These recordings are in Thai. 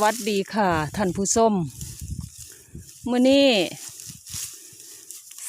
วัสดีค่ะท่านผู้ชมมื้อนี้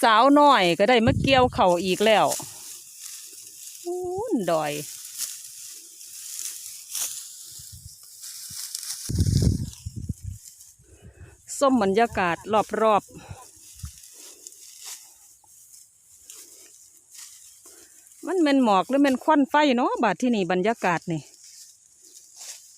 สาวน้อยก็ได้มาเกี่ยวเข่าอีกแล้วอู้นดอย ส้มบรรยากาศรอบๆมันเป็นหมอกหรือเป็นควันไฟเนาะบาดที่นี่บรรยากาศนี่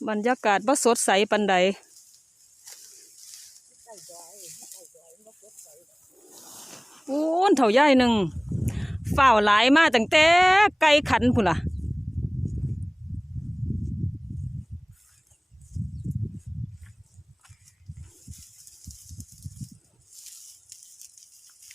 บรรยากาศบ่สดใสปันใดโอ้นเถ่าย่ายหนึ่งฝ้าวหลายมาตั้งแต่ไกลขันพุ่นล่ะ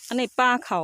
อันนี้ป้าเขา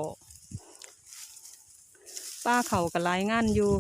ป้าเขากับรายงานอยู่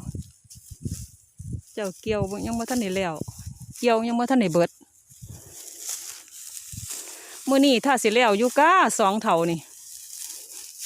เจ้าเกี่ยวยังบ่ทันได้แล้ว กี่ยวยังบ่ทันได้เบิดเมื่อนี้ถ้าสิแล้วอยู่ก้าสองเถานี่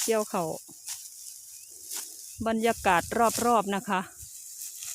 เกี่ยวเขาบรรยากาศรอบๆนะคะ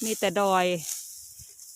มีแต่ดอย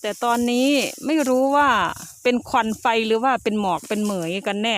แต่ตอนนี้ไม่รู้ว่าเป็นควันไฟหรือว่าเป็นหมอกเป็นเหมยกันแน่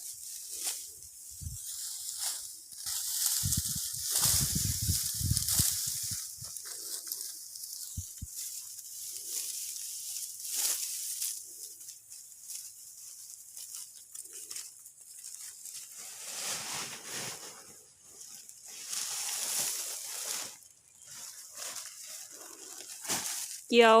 กี่ยว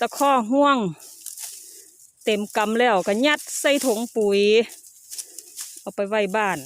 ตะข้อห่วง เต็มกำแล้วก็ยัดใส่ถุงปุ๋ย เอาไปไว้บ้าน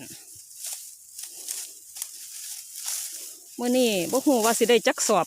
เมื่อนี้บ่ฮู้ว่าสิได้จักสอบ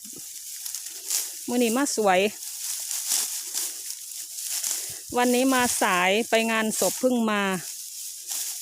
เมื่อนี้มาสวย วันนี้มาสายไปงานศพเพิ่งมา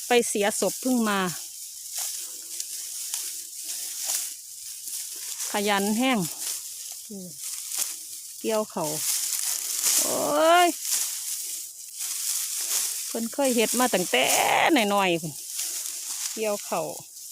ไปเสียศพเพิ่งมา ขยันแห้ง เกี่ยวเขาโอ้ยเพิ่นเคยเฮ็ดมาตั้งแต่น้อยๆเกี่ยวเขา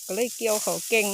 ก็เลยเกี่ยวเขาเก่ง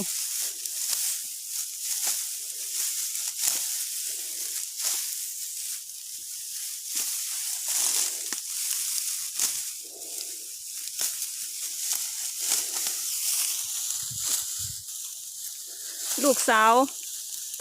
ลูกสาว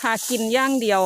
ถากินย่างเดียว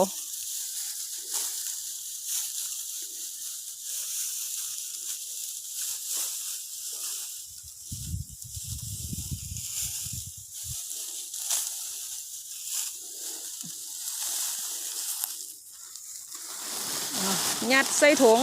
ยัดใส่ถุง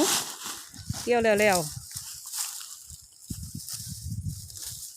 เกี่ยวแล้ว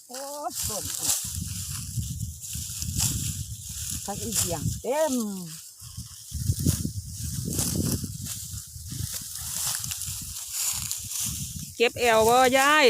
โอ้ต้นทั้งอีเสียงเต็มเก็บแอวบ่ยาย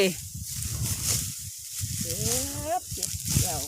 เก็บเก็บแอว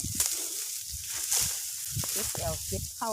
เก็บแอวเก็บเข้า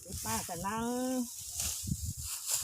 เก็บมากกันนั่ง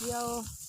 เ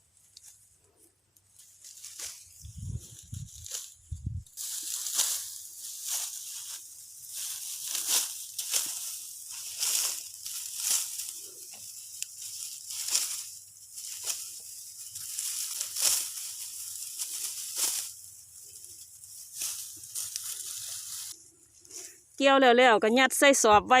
กี่ยวแล้วแล้วก็ยัดใส่สอบไว้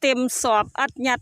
เต็มสอบอัดยัด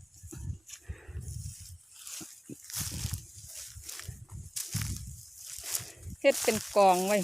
เฮ็ดเป็นกองไว้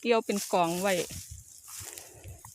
เกี่ยวเป็นกองไว้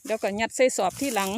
แล้วก็ยัดใส่สอบที่หลัง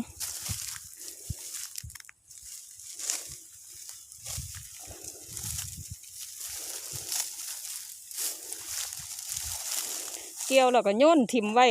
เกี่ยวแล้วก็โยนทิมไว้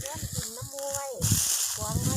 เล่นกินน้ำมูไว้กวางไว้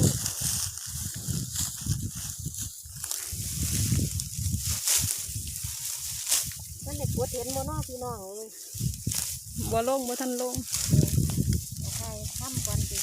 ปวดเห็นบ่เนาะพี่น้องเอ้ย บ่ลงบ่ทันลงเอาใครทำก่อนดิ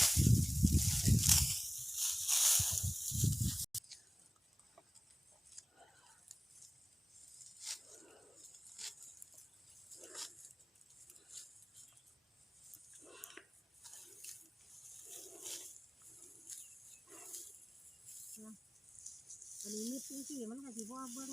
อันนี้มีดจริงๆมันก็สิบ่เบิ่ง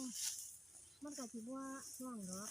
มันก็สิบ่ช่วงดอก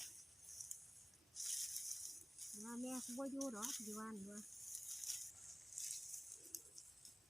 ว่าแม่สิบ่อยู่ดอกสิว่ามว่า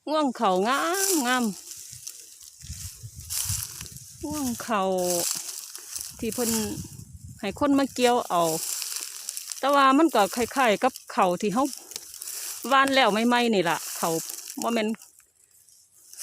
ง่วงเขางามงามง่วงเขาที่เพิ่นให้คนมาเกี่ยวเอา แต่ว่ามันก็คล้ายๆกับเขาที่เฮาว่านแล้วไม่ไหมนี่ล่ะ เขาบ่แมน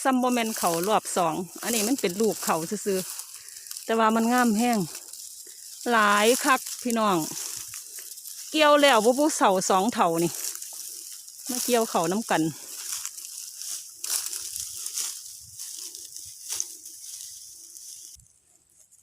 ซ้ำบ่แมนเขารอบสอง อันนี้มันเป็นลูกเขาซื่อแต่ว่ามันงามแห้งหลายคักพี่น้อง เกี่ยวแล้วบ่ผู้เสาสองเท่านี่มาเกี่ยวเขาน้ำกัน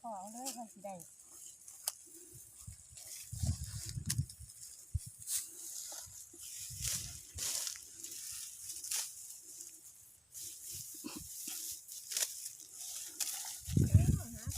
ขอเอาเลยค่ะสิได้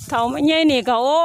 เท่าไม่ใหญ่นี่ก็โอ้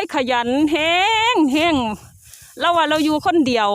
ยขยันแห้งแห้ง เราว่าเราอยู่คนเดียว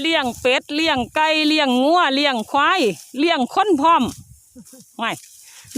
เลี้ยงเป็ดเลี้ยงไก่เลี้ยงงัวเลี้ยงควายเลี้ยงคนพร้อมไม่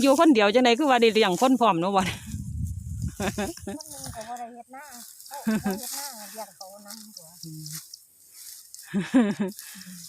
อยู่คนเดียวจังไดคือว่าได้เลี้ยงคนพร้อมเนาะวะคน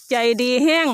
ใจดีแห้ง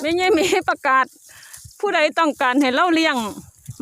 ไม่ใช่มีประกาศ ผู้ใดต้องการให้เล่าเลี้ยง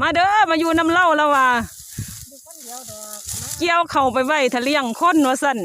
มาเด้อมาอยู่น้ำเล่าแล้วว่าอยู่คนเดียวดอกมาเกี่ยวเข้าไปไว้ทะเลี้ยงคนว่าสั่น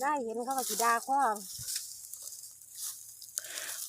ได้เห็นเขาก็สิด่าข้อ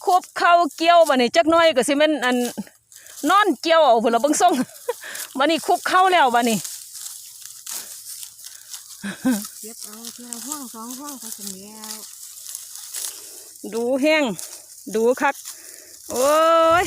คุบเข้าเกี่ยวบัดนี้จักหน้อยก็สิแม่นอันนอนเกี่ยวเอาพุ่นละเบิ่งส่งบัดนี้คุบเข้าแล้วบัดนี้ เก็บเอาทีละห้องสองห้องเขาสิแล้วดูแห้งดูคัก โอ้ย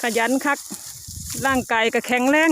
ขยันคัก ร่างกายก็แข็งแรง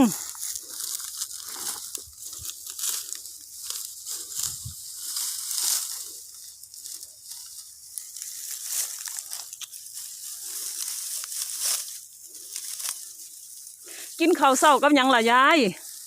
กินข้าวเศร้ากับหยังล่ะยาย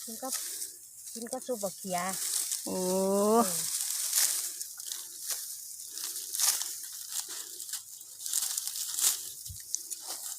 กินก็ กินก็ซุปบักเขียโอ้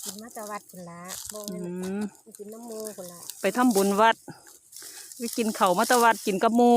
กินมาแตะวัดพุ่นละบ่อืแม่นมกินน้ำมูพุ่นละไปทำบุญวัดไปกินเขาวมาตะวัดกินกับหมู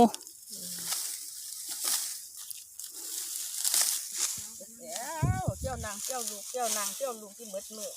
แล้วเจ้านางเจ้าลูกเจ้านางเจ้าลูกที่หมดมือ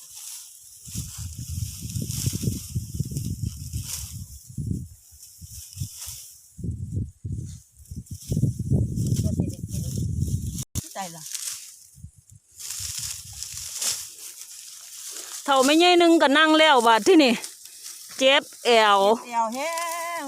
ก็สิได้กิน ที่ละเท่าไม่ใหญ่นึงก็นั่งแล้วบาดที่นี่ เจ็บแอวเอวแห้ง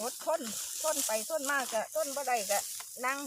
อดทนทนไปทนมากกะทนบ่ได้กะนั่ง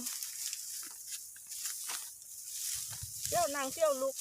เที่ยวนั่งเที่ยวลุก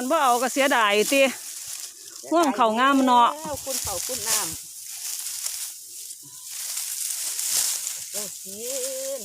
คันบ่เอาก็เสียดายติห่วงเขางามเนาะแล้วคุณเขาคุณน้ำต้องกิน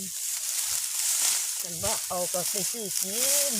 ฉันว่าเอาก็ไปซื้อกิน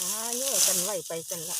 อ่าเยอะกัน ไปกันละ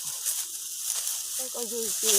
แล้วก็อยูดี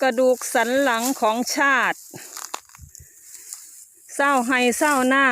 กระดูกสันหลังของชาติ เศร้าให้เศร้าหน้า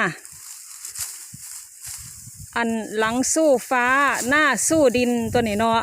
อันหลังสู้ฟ้าหน้าสู้ดินตัวนี้เนาะ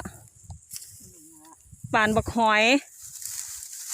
ปานบักหอย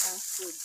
ทางสูด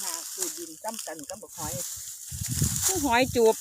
หนาสูดดิจำกันก็บอกหอย หอยจูบ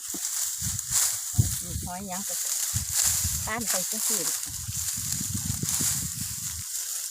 หอยหอยหยังก็ต้านไปจังซี่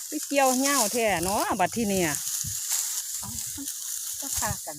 ไปเกี่ยวเหง้าแท้เนาะบัดที่เนี่ยเอามันก็พากัน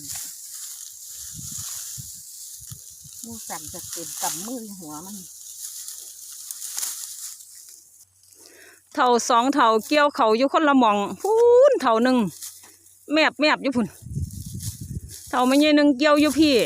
หมูสั่นจะเต็มกำมือหัวมันเท่าสองเท่าเกี่ยวเขาอยู่คนละหมองพูนเท่าหนึ่งแมบแมบอยู่พุ่น เท่าไม่ใช่หนึ่งเกี่ยวอยู่พี่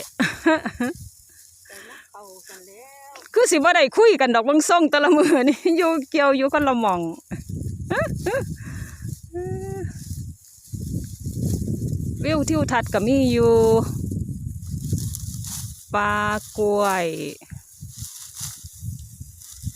แต่ละเข้ากันแล้วคือสิว่าได้คุยกันดอกเบางส่งแต่ละมือนี่อยู่เกี่ยวอยู่คนละหมองวิวทิวทัศน์ก็มีอยู่ปลากล้วย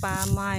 ปลาไม้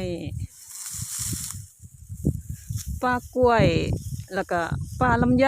ปลากล้วย แล้วก็ปลาลำไย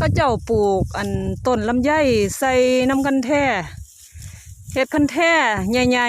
ก็เจ้าปลูกอันต้นลำไยใส่น้ำกันแท่เห็ดคันแท่ใหญ่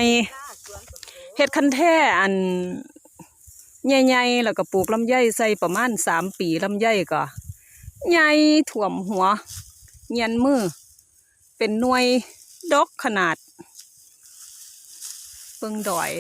ๆเฮ็ดคันแท่อันใหญ่ๆแล้วก็ปลูกลำไยใส่ประมาณสามปีลำไยก็ใหญ่ถ่วมหัวเงียนมือ เป็นหน่วยดอกขนาดเบิ่งดอย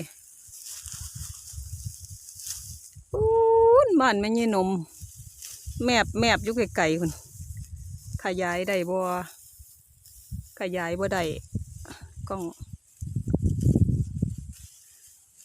ปูนบ้านแม่ยี่นม แมบแมบยู่ไกลๆคุณ ขยายได้บ่ขยายบ่ได้กล้อง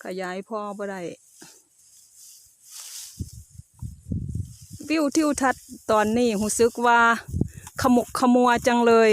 ขยายพอบ่ได้วิวทิวทัศน์ตอนนี้รู้สึกว่า ขมุกขมัวจังเลย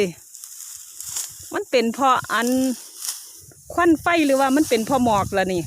มันเป็นเพราะอันควันไฟหรือว่ามันเป็นเพราะหมอกละนี่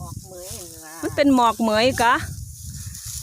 ออกเหมยนี่ล่ะมันเป็นหมอกเหมยกะ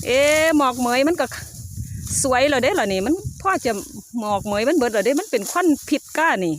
เอ๊ะหมอกเหมยมันก็สวยแล้วเด้ล่ะนี่มัน พ่อจะหมอกเหมยมันเบิดแล้วเด้มันเป็นควันพิษก้านี่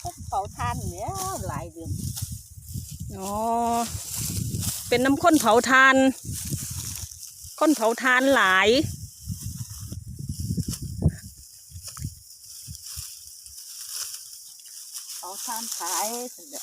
พวกเผาทานเนี่ยหลายเดือนอ๋อ เป็นน้ำข้นเผาทาน ข้นเผาทานหลาย เผาทาน ขายสุดเด้อ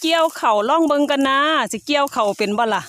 เกี่ยวเข่าล่องเบิงกันนะสิเกี่ยวเข่าเป็นบ่ล่ะ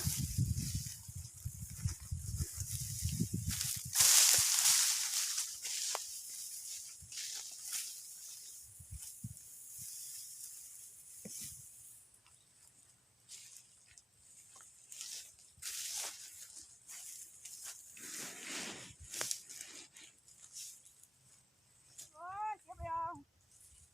โอ้ยเก็บไปเอา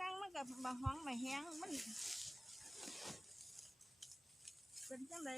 นั่งมัน กับมาห้องมาแห้งมันเป็นจังได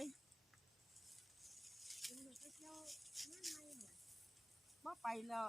บ่ไปแล้ว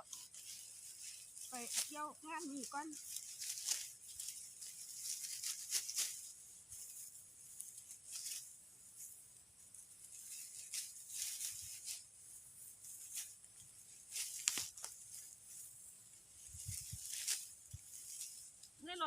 ไปเที่ยวงานนี้ก่อน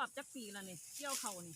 อบจักปีแล้วนี่เกี่ยวเข่านี่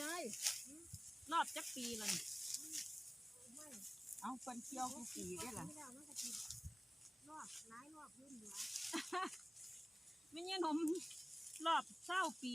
ยายรอบจักปีแล้วนี่เอาเป็นเที่ยวกูปีได้ล่ะไม่เงี้ยนมรอบเศร้าปี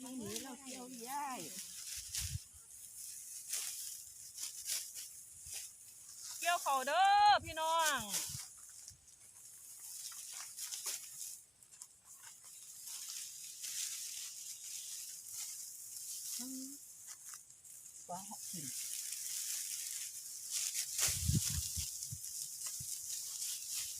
ไม่หนีเราเที่ยวย้าย เกี่ยวเข่าเด้อพี่น้อง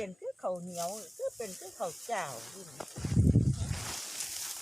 เป็นคือเขาเหนียวคือเป็นคือเขาเจ้านี่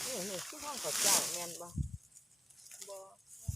นี่นี่คือห้องเขาเจ้าแมนบ่บ่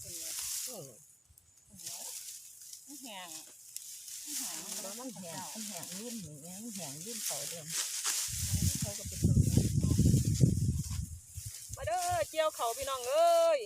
เป็นแม่นี่มันแห้งมันแห้งมันแห้งมันแห้งรุ่มอย่างเงี้ยมันแห้งรุ่มเขาเดิมเขาก็เป็นตรงนี้มาเด้อเจียวเขาพี่น้องเอ้ย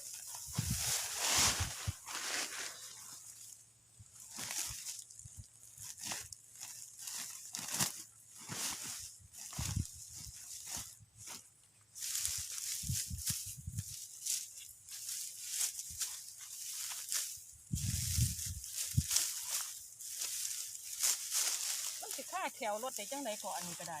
แถวรถได้จังไดก่อนอันนี้ก็ได้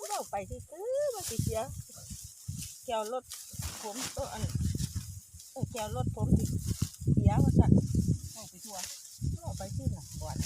มันเอาไปที่ซื้อมันสิเสียแก้วรถผมตัวอันเออแก้วรถผมสิเสียว่าสั่นเอาไปทั่วเอาไปที่หลังก่อน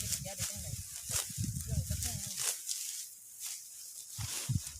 สิเสียได้จังไดเรื่องจะแพง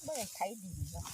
ไม่ได้ไถดินหรอก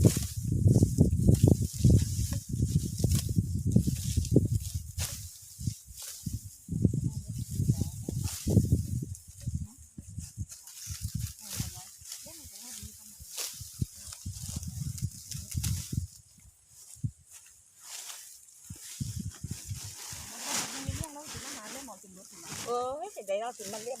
เออสิได้เราสิมาเล่ม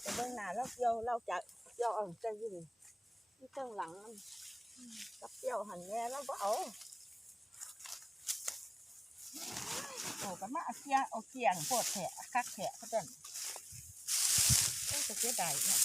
แต่เบื้องหน้าเราเกี่ ยวเราจะเกี่ยวเอาใจอยู่ที่เบื้องหลังมันกับเกี่ยวหันแม่เราก็เอาโอ้ก็มาเอาเกียงเอาเกียงโพดแถะคักแถะเขาเดินต้องจะเสียดายเนี่ย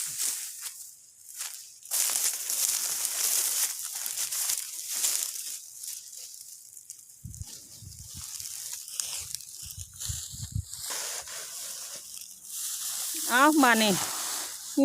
เอามานี่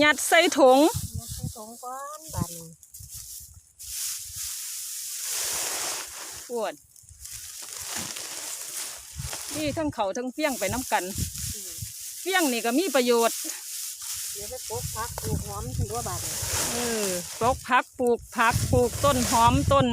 ยัดใส่ถุงมันไปตรงก้อนบานนี้ปวดนี่ทั้งเขาทั้งเฟี้ยงไปน้ำกันเฟี้ยงนี่ก็มีประโยชน์เดี๋ยวไปปลูกผักปลูกหอมถึงว่าบานนี้เออปลูกผักปลูกผักปลูกต้นหอมต้น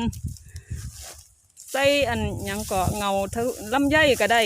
ใส่อันหยังก็เงาเทาลำไยก็ได้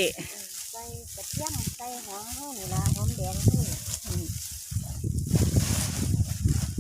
ใส่กระเทียมใส่หอมเฮานี่ล่ะหอมแดงเฮานี่ อืม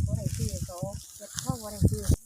บ่ได้ซื้อเขา เฮ็ดเข้าบ่ได้ซื้อน้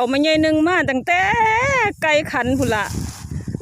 ามาใหญ่หนึ่งมาตั้งแต่ไก่ขันพุละ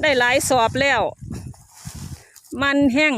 ได้หลายสอบแล้ว มันแห้ง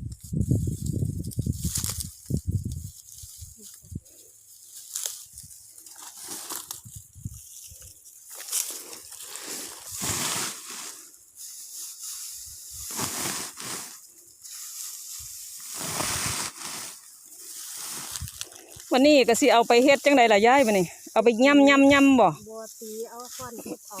วันนี้ก็สิเอาไปเฮ็ดจังไดล่ะยายบัดนี้ เอาไปย่ำย่ำย่ำบ่บัวตีเอาค้อนทุบเอา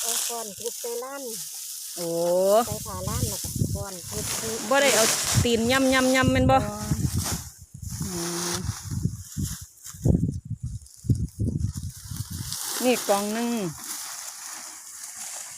เอาค้อนทุบใส่ล้านโอ้ใส่ผ้าล้านแล้วก็ค้อนทุบทุบบ่ได้เอาตีนย่ำย่ำย่ำแม่นบ่อืมนี่กล่องหนึง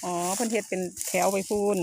อ๋อเพิ่นเฮ็ดเป็นแถวไปพูน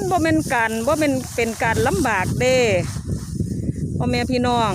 มันบ่แม่นการบ่แม่นเป็นการลำบากเด้พ่อแม่พี่น้อง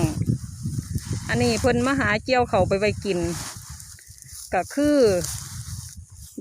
อันนี้เพิ่นมาหาเจียวเขาไปไว้กิน ก็คือ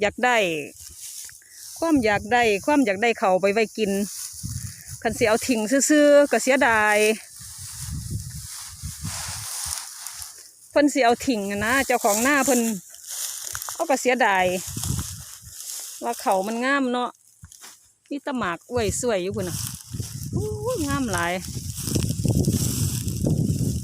อยากได้ ความอยากได้ ความอยากได้เขาไปไว้กินคันเสียเอาทิ้งซื่อๆก็เสียดายเพิ่นเสียเอาทิ้งนะเจ้าของหน้าเพิ่นเอาก็เสียดายว่าเขามันงามเนาะ มีแตะหมากอ้วยสวยอยู่พุ่นน่ะอู้ยงามหลาย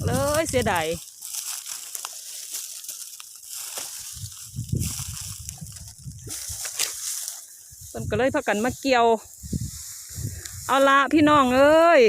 เลยเสียดายเพิ่นก็เลยพากันมาเกี่ยว เอาละพี่น้องเอ้ย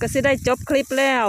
ก็สิได้จบคลิปแล้ว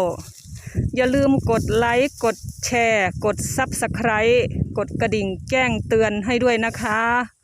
อย่าลืมกดไลค์ กดแชร์ กดซับสไคร b ์กดกระดิ่งแจ้งเตือนให้ด้วยนะคะ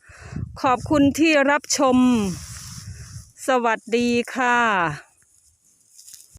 ขอบคุณที่รับชม สวัสดีค่ะ